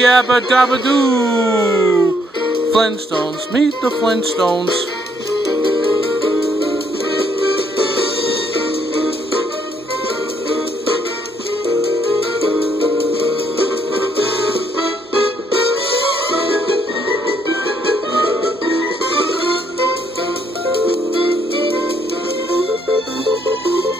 yabba dabba doo. Flintstones, meet the Flintstones.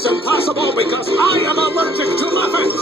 Is impossible because I am allergic to muffins.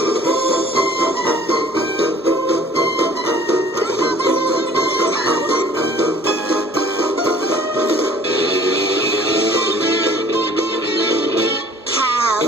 Cow.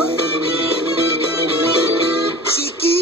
Chicky.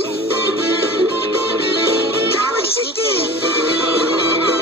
Cow chicky.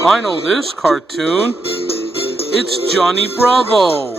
I know this cartoon. It's Johnny Bravo.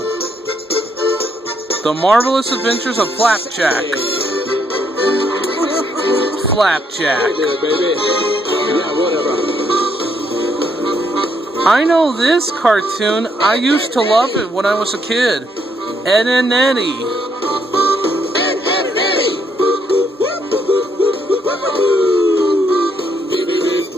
The Marvelous Adventures of Flapjack. Flapjack. I know this cartoon. I used to love it when I was a kid. Ed and Eddie.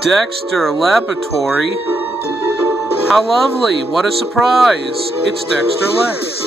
Dexter Laboratory. How lovely. What a surprise. It's Dexter Lex.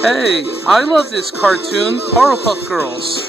Hey, I love this cartoon. Powerpuff Girls.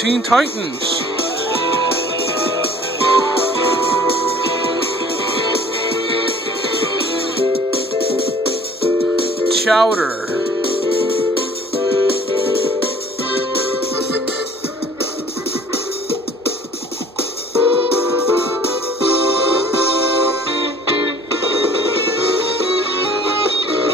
Teen Titans. Chowder.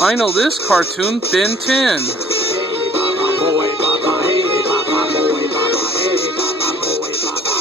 I know this cartoon, Ben 10. Hey, Baba, boy, Baba. Hey, Baba, boy, Baba. Hey, Baba, boy, Baba.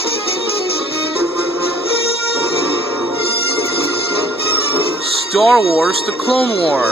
Star Wars The Clone War.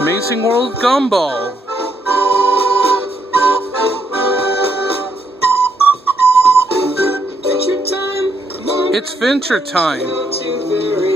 Amazing World Gumball. It's Adventure Time.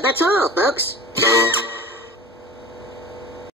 That's all, folks.